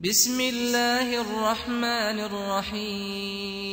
بسم الله الرحمن الرحيم.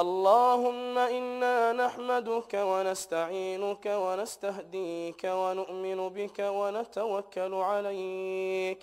اللهم إنا نحمدك ونستعينك ونستهديك ونؤمن بك ونتوكل عليك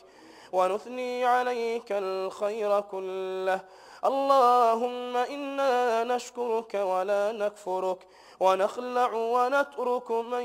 ونثني عليك الخير كله اللهم إنا نشكرك ولا نكفرك ونخلع ونترك من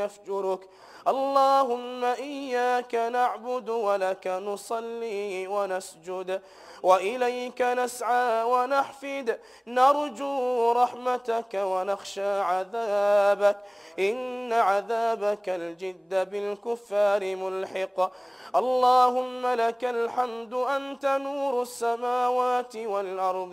يفجرك. اللهم إياك نعبد ولك نصلي ونسجد وإليك نسعى ونحفد. نرجو رحمتك ونخشى عذابك. إن عذابك الجد بالكفار ملحق. اللهم لك الحمد أنت نور السماوات والأرض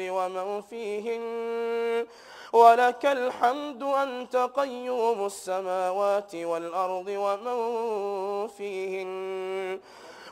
ومن فيهن ولك الحمد أنت قيوم السماوات والأرض ومن فيهن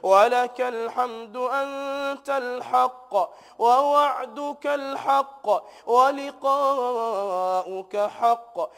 ولك الحمد أنت الحق ووعدك الحق ولقاؤك حق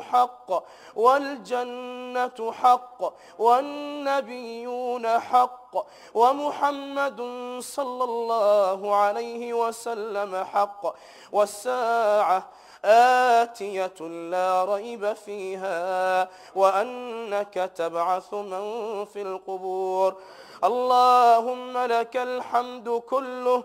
حق والجنة حق والنبيون حق ومحمد صلى الله عليه وسلم حق. والساعة آتية لا ريب فيها وأنك تبعث من في القبور. اللهم لك الحمد كله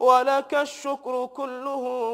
ولك الشكر كله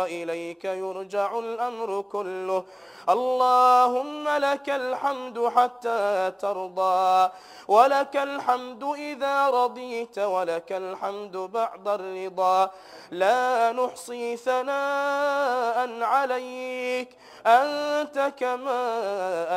وإليك يرجع الأمر كله. اللهم لك الحمد حتى ترضى ولك الحمد إذا رضيت ولك الحمد بعد الرضا. لا نحصي ثناء عليك أنت كما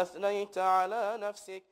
أثنيت على نفسك.